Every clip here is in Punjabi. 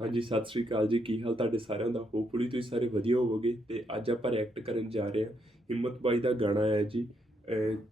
ਹਾਂਜੀ ਸਤਿ ਸ੍ਰੀ ਅਕਾਲ ਜੀ। ਕੀ ਹਾਲ ਤੁਹਾਡੇ ਸਾਰਿਆਂ ਦਾ? ਹੋਪਫੁਲੀ ਤੁਸੀਂ ਸਾਰੇ ਵਧੀਆ ਹੋਵੋਗੇ। ਤੇ ਅੱਜ ਆਪਾਂ ਰਿਐਕਟ ਕਰਨ ਜਾ ਰਹੇ ਹਾਂ ਹਿੰਮਤ ਬਾਈ ਦਾ ਗਾਣਾ ਹੈ ਜੀ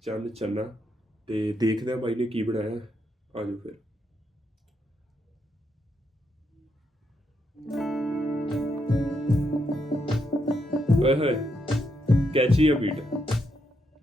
ਚੰਨ ਚੰਨਾ। ਤੇ ਦੇਖਦੇ ਹਾਂ ਬਾਈ ਨੇ ਕੀ ਬਣਾਇਆ। ਆਜੋ ਫਿਰ। ਓਏ ਹੋਏ ਕੈਚੀ ਆ ਬੀਟ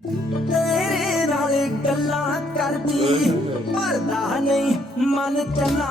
ਤੇਰੇ ਨਾਲ ਗੱਲਾਂ ਕਰਦੀ ਭਰਦਾ ਨਹੀਂ ਮਨ ਚਲਾ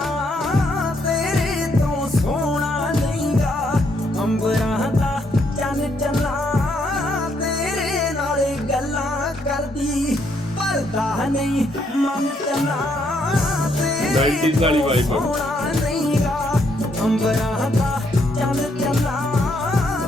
ਨਹੀਂ ਮਨ ਚਲਾ ਤੇਰੇ 90s ਵਾਲੀ ਤੋਂ vibe ਆ। ਸੋਹਣਾ ਨਹੀਂਗਾ। ਅੰਬਰਾਂ ਦਾ ਚੰਨ ਚਲਾ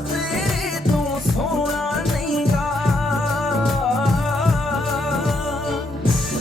ਤੇਰੇ ਤੋਂ ਸੋਹਣਾ ਨਹੀਂਗਾ।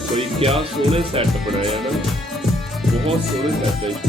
ਕੋਈ ਕਿਆ ਸੋਹਣੇ ਸੈੱਟ ਬਣਾਇਆ ਨਾ। ਬਹੁਤ ਸੋਹਣੇ ਸ਼ੂਟ ਹੈ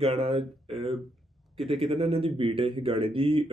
ਇਹ ਗਾਣਾ ਕਿਤੇ ਕਿਤੇ ਨਾ ਇਹਨਾਂ ਦੀ ਬੀਟ ਇਹ ਗਾਣੇ ਦੀ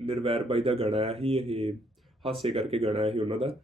ਨਿਰਵੈਰ ਬਾਈ ਦਾ ਗਾਣਾ ਹੈ ਹੀ ਇਹ, ਹਾਸੇ ਕਰਕੇ ਗਾਣਾ ਹੈ ਇਹ ਉਹਨਾਂ ਦਾ।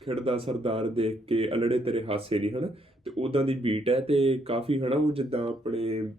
ਖਿੜਦਾ ਸਰਦਾਰ ਦੇਖ ਕੇ ਅਲੜੇ ਤੇਰੇ ਹਾਸੇ ਨਹੀਂ, ਹਨਾ? ਤੇ ਉਦਾਂ ਦੀ ਬੀਟ ਹੈ ਤੇ ਕਾਫੀ, ਹਨਾ, ਉਹ ਜਿੱਦਾਂ ਆਪਣੇ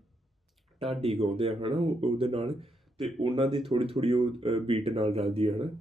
ਢਾਡੀ ਗਾਉਂਦੇ ਆ, ਹਨਾ ਉਹਦੇ ਨਾਲ। ਤੇ ਉਹਨਾਂ ਦੀ ਥੋੜੀ ਥੋੜੀ ਉਹ ਬੀਟ ਨਾਲ ਰਲਦੀ ਹੈ, ਹਨਾ?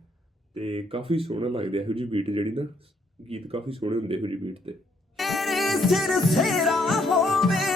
ਤੇ ਕਾਫੀ ਸੋਹਣਾ ਲੱਗਦਾ ਇਹੋ ਜਿਹੀ ਬੀਟ ਜਿਹੜੀ ਨਾ, ਗੀਤ ਕਾਫੀ ਸੋਹਣੇ ਹੁੰਦੇ ਇਹੋ ਜਿਹੀ ਬੀਟ ਤੇ। ਤੇਰੇ ਸਿਰ ਸੇਰਾ ਹੋਵੇ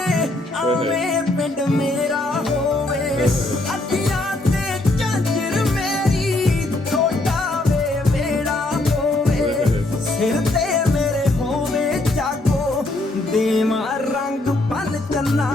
ਆਵੇਂ ਪਿੰਡ ਮੇਰਾ ਹੋਵੇ। ਅੱਧੀਆਂ ਤੇ ਝਾਂਜਰ ਮੇਰੀ ਛੋਟਾ ਵੇ ਵੇੜਾ ਹੋਵੇ। ਸਿਰ ਤੇ ਮੇਰੇ ਹੋਵੇ ਜਾਗੋ ਦੇਵਾਂ ਰੰਗ ਪਨ ਚੰਨਾ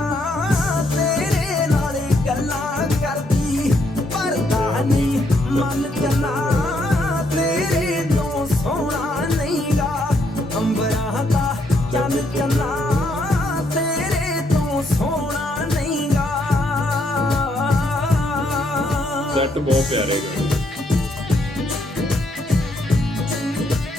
ਸੈੱਟ ਬਹੁਤ ਪਿਆਰੇ ਗਾਣੇ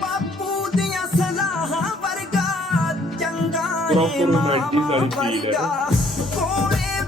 ਬਾਪੂ ਦੀਆਂ ਸਲਾਹਾਂ ਵਰਗਾ ਚੰਗਾ Proper 90s ਵਾਲੀ feel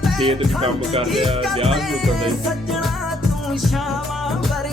ਹੈ। ਖੇਤ 'ਚ ਕੰਮ ਕਰ ਰਿਹਾ, ਵਿਆਹ। ਸੱਜਣਾ ਤੂੰ ਸ਼ਾਮਾਂ ਵਰਗਾ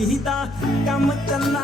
ਕਿਰਤੀ ਦਾ ਕੰਮ ਚੰਨਾ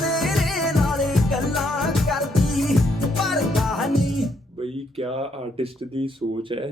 ਤੇਰੇ ਨਾਲ ਗੱਲਾਂ ਕਰਦੀ ਭਰਦਾ ਨਹੀਂ। ਬਈ, ਕਿਆ ਆਰਟਿਸਟ ਦੀ ਸੋਚ ਹੈ?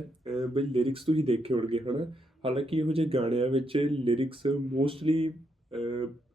ਬਈ ਲਿਰਿਕਸ ਤੁਸੀਂ ਦੇਖੇ ਹੋਣਗੇ, ਹਨਾ? ਹਾਲਾਂਕਿ ਇਹੋ ਜਿਹੇ ਗਾਣਿਆਂ ਵਿੱਚ ਲਿਰਿਕਸ ਮੋਸਟਲੀ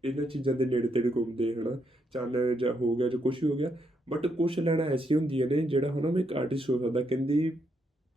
ਇਹਨਾਂ ਚੀਜ਼ਾਂ ਦੇ ਨੇੜੇ ਤੇੜੇ ਘੁੰਮਦੇ, ਹਨਾ? ਚੰਨ ਜਾਂ ਹੋ ਗਿਆ ਜਾਂ ਕੁਝ ਹੋ ਗਿਆ ਬਟ ਕੁਝ ਲੈਣਾ ਐਸੀਆਂ ਹੁੰਦੀਆਂ ਨੇ ਜਿਹੜਾ, ਹਨਾ ਮੈਂ ਇੱਕ ਆਰਟਿਸਟ ਹੋ ਸਕਦਾ, ਕਹਿੰਦੀ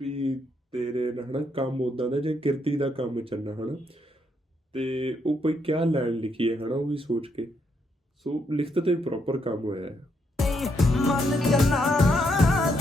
ਵੀ ਤੇਰੇ ਹਨਾ, ਕੰਮ ਉਦਾਂ ਦਾ ਜੇ ਕਿਰਤੀ ਦਾ ਕੰਮ ਚੰਨਾ ਹਨਾ? ਤੇ ਉਹ ਕੋਈ ਕਿਆ ਲਾਈਨ ਲਿਖੀ ਹੈ ਹਨਾ ਉਹ ਵੀ ਸੋਚ ਕੇ। ਸੋ ਲਿਖਤ ਤੇ ਪ੍ਰੋਪਰ ਕੰਮ ਹੋਇਆ ਹੈ। ਮਨ ਚੰਨਾ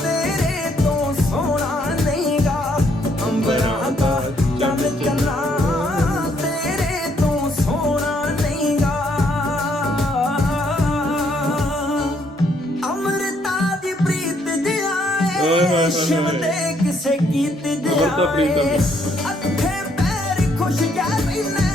ਤੇਰੇ ਤੋਂ ਸੋਹਣਾ ਨਹੀਂਗਾ। ਅੰਬਰਾਂ ਦਾ ਚੰਨ ਚੰਨਾ। ਸ਼ਿਵ ਦੇ ਕਿਸੇ ਗੀਤ ਦਾ। ਜਿਆਏ ਅੱਖੇ ਪੈਰ ਖੁਸ਼ ਜਾਵੇ ਮਾਂ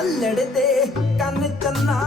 ਅਲੜ ਕੰਨ ਕੰਨਾ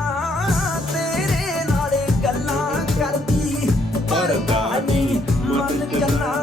ਤੇਰੇ ਨਾਲ ਗੱਲਾਂ ਕਰਦੀ। ਪਰ ਨਹੀਂ ਮਨ ਕੰਨਾ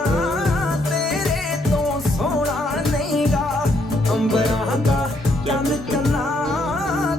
ਤੇਰੇ ਤੋਂ ਸੋਹਣਾ ਨਹੀਂਗਾ। ਅੰਬਰਾਂ ਦਾ ਚੰਨ ਕੰਨਾ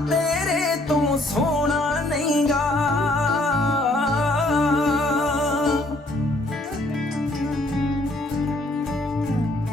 ਤੇਰੇ ਤੋਂ ਸੋਹਣਾ ਨਹੀਂਗਾ।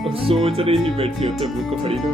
ਉਹ ਸੋਚ ਰਹੀ ਬੈਠੀ ਉੱਤੇ ਬੁੱਕ ਫੜੀ ਨਾ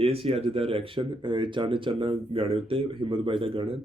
ਇਹ ਸੀ ਅੱਜ ਦਾ ਰਿਐਕਸ਼ਨ ਚੰਨ ਚੰਨਾ ਗਾਣੇ ਉੱਤੇ, ਹਿੰਮਤ ਬਾਈ ਦਾ ਗਾਣਾ।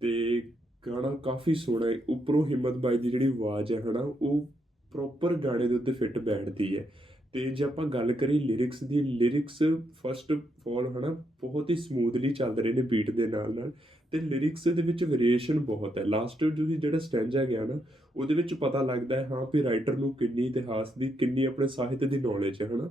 ਤੇ ਗਾਣਾ ਕਾਫੀ ਸੋਹਣਾ ਹੈ। ਉੱਪਰੋਂ ਹਿੰਮਤ ਬਾਈ ਦੀ ਜਿਹੜੀ ਆਵਾਜ਼ ਹੈ ਹਨਾ, ਉਹ ਪ੍ਰੋਪਰ ਗਾਣੇ ਦੇ ਉੱਤੇ ਫਿੱਟ ਬੈਠਦੀ ਹੈ। ਤੇ ਜੇ ਆਪਾਂ ਗੱਲ ਕਰੀ ਲਿਰਿਕਸ ਦੀ ਲਿਰਿਕਸ ਫਸਟ ਫਾਲ ਹਨਾ, ਬਹੁਤ ਹੀ ਸਮੂਥਲੀ ਚੱਲ ਰਹੇ ਨੇ ਬੀਟ ਦੇ ਨਾਲ ਨਾਲ। ਤੇ ਲਿਰਿਕਸ ਦੇ ਵਿੱਚ ਵੇਰੀਏਸ਼ਨ ਬਹੁਤ ਹੈ। ਲਾਸਟ ਜਿਹੜੀ ਜਿਹੜਾ ਸਟੈਂਜਾ ਗਿਆ ਨਾ, ਉਹਦੇ ਵਿੱਚ ਪਤਾ ਲੱਗਦਾ ਹੈ, ਹਾਂ ਵੀ ਰਾਈਟਰ ਨੂੰ ਕਿੰਨੀ ਇਤਿਹਾਸ ਦੀ, ਕਿੰਨੀ ਆਪਣੇ ਸਾਹਿਤ ਦੀ ਨੌਲੇਜ ਹੈ ਹਨਾ।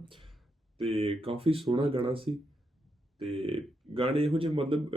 ਤੇ ਕਾਫੀ ਸੋਹਣਾ ਗਾਣਾ ਸੀ। ਤੇ ਗਾਣੇ ਇਹੋ ਜਿਹੇ ਮਤਲਬ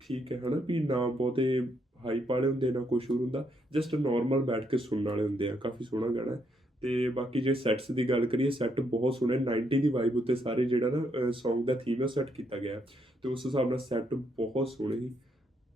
ਠੀਕ ਹੈ, ਹਨਾ, ਵੀ ਨਾ ਬਹੁਤੇ ਹਾਈਪ ਵਾਲੇ ਹੁੰਦੇ, ਨਾ ਕੁਛ ਹੋਰ ਹੁੰਦਾ ਜਸਟ ਨਾਰਮਲ ਬੈਠ ਕੇ ਸੁਣਨ ਵਾਲੇ ਹੁੰਦੇ ਆ, ਕਾਫੀ ਸੋਹਣਾ ਗਾਣਾ ਹੈ। ਤੇ ਬਾਕੀ ਜੇ ਸੈਟਸ ਦੀ ਗੱਲ ਕਰੀਏ ਸੈੱਟ ਬਹੁਤ ਸੋਹਣੇ 90 ਦੀ ਵਾਈਬ ਉੱਤੇ ਸਾਰੇ ਜਿਹੜਾ ਨਾ Song ਦਾ ਥੀਮ ਹੈ ਸੈੱਟ ਕੀਤਾ ਗਿਆ ਹੈ। ਤੇ ਉਸ ਹਿਸਾਬ ਨਾਲ ਸੈੱਟ ਬਹੁਤ ਸੋਹਣੇ ਸੀ।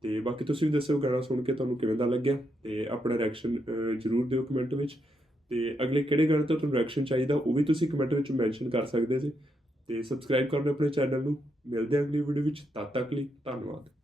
ਤੇ ਬਾਕੀ ਤੁਸੀਂ ਵੀ ਦੱਸਿਓ ਗਾਣਾ ਸੁਣ ਕੇ ਤੁਹਾਨੂੰ ਕਿਵੇਂ ਦਾ ਲੱਗਿਆ? ਤੇ ਆਪਣਾ ਰਿਐਕਸ਼ਨ ਜਰੂਰ ਦਿਓ ਕਮੈਂਟ ਵਿੱਚ। ਤੇ ਅਗਲੇ ਕਿਹੜੇ ਗਾਣੇ ਤੋਂ ਤੁਹਾਨੂੰ ਰਿਐਕਸ਼ਨ ਚਾਹੀਦਾ, ਉਹ ਵੀ ਤੁਸੀਂ ਕਮੈਂਟ ਵਿੱਚ ਮੈਂਸ਼ਨ ਕਰ ਸਕਦੇ ਜੀ। ਤੇ ਸਬਸਕ੍ਰਾਈਬ ਕਰੋ ਆਪਣੇ ਚੈਨਲ ਨੂੰ। ਮਿਲਦੇ ਹਾਂ ਅਗਲੀ ਵੀਡੀਓ ਵਿੱਚ। ਤਦ ਤੱਕ ਲਈ ਧੰਨਵਾਦ।